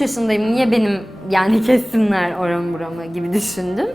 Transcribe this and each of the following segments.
yaşındayım niye benim yani kessinler oramı buramı gibi düşündüm.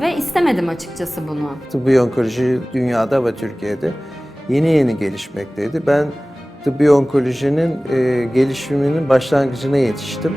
Ve istemedim açıkçası bunu. Tıbbi onkoloji dünyada ve Türkiye'de yeni yeni gelişmekteydi. Ben tıbbi onkolojinin e, gelişiminin başlangıcına yetiştim.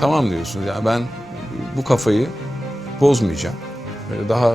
Tamam diyorsunuz ya ben bu kafayı bozmayacağım. Böyle daha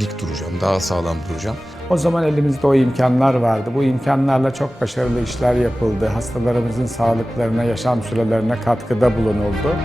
dik duracağım, daha sağlam duracağım. O zaman elimizde o imkanlar vardı. Bu imkanlarla çok başarılı işler yapıldı. Hastalarımızın sağlıklarına, yaşam sürelerine katkıda bulunuldu.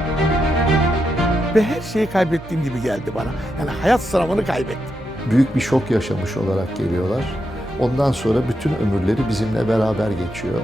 Ve her şeyi kaybettiğim gibi geldi bana. Yani hayat sınavını kaybettim. büyük bir şok yaşamış olarak geliyorlar. Ondan sonra bütün ömürleri bizimle beraber geçiyor.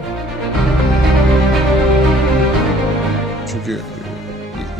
Çünkü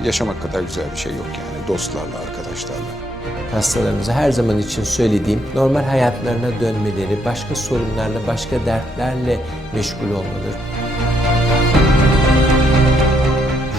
yaşamak kadar güzel bir şey yok yani dostlarla, arkadaşlarla. Hastalarımıza her zaman için söylediğim normal hayatlarına dönmeleri, başka sorunlarla, başka dertlerle meşgul olmaları.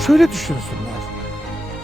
Şöyle düşünsünler.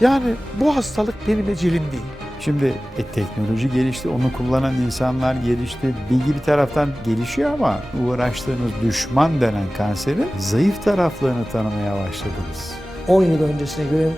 Yani bu hastalık benim ecelim değil. Şimdi e, teknoloji gelişti, onu kullanan insanlar gelişti. Bilgi bir taraftan gelişiyor ama uğraştığınız düşman denen kanserin zayıf taraflarını tanımaya başladınız. 10 yıl öncesine göre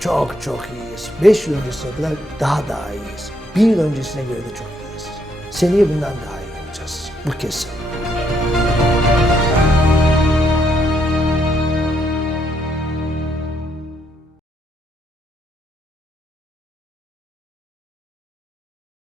çok çok iyiyiz. 5 yıl öncesine kadar daha daha iyiyiz. 1 yıl öncesine göre de çok iyiyiz. Seneye bundan daha iyi olacağız. Bu kesin.